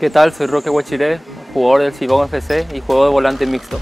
¿Qué tal? Soy Roque Huachiré, jugador del Cibón FC y juego de volante mixto.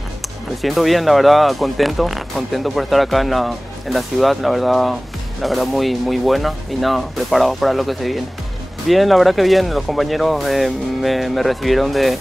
Me siento bien, la verdad, contento, contento por estar acá en la, en la ciudad, la verdad, la verdad muy, muy buena y nada, preparados para lo que se viene. Bien, la verdad que bien, los compañeros eh, me, me, recibieron de,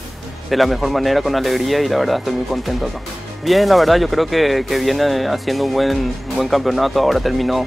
de, la mejor manera, con alegría y la verdad estoy muy contento acá. Bien, la verdad yo creo que, que viene haciendo un buen, un buen campeonato, ahora terminó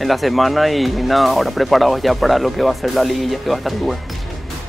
en la semana y, y nada, ahora preparados ya para lo que va a ser la liguilla, que va a estar dura.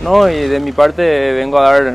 No, y de mi parte vengo a dar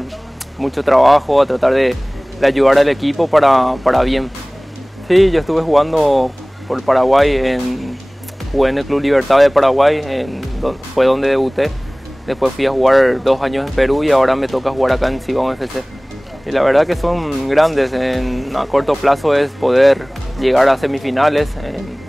mucho trabajo, a tratar de, de ayudar al equipo para, para, bien. Sí, yo estuve jugando por Paraguay, jugué en el Club Libertad de Paraguay, fue donde debuté. Después fui a jugar dos años en Perú y ahora me toca jugar acá en Sibón FC. Y la verdad que son grandes, en, a corto plazo es poder llegar a semifinales,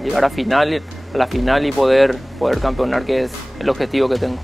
llegar a, final, a la final y poder, poder campeonar, que es el objetivo que tengo.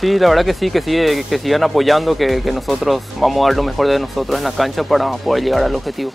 Sí, la verdad que sí, que, sigue, que sigan apoyando, que, que nosotros vamos a dar lo mejor de nosotros en la cancha para poder llegar al objetivo.